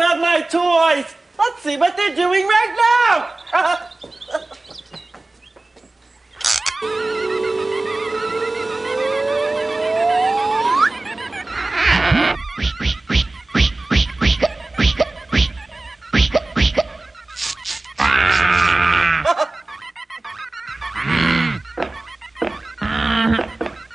have my toys. Let's see what they're doing right now.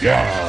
Yeah!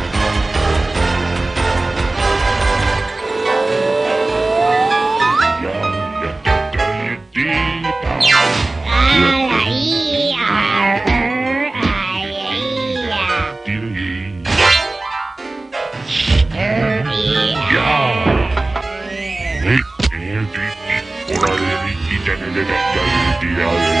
Dios.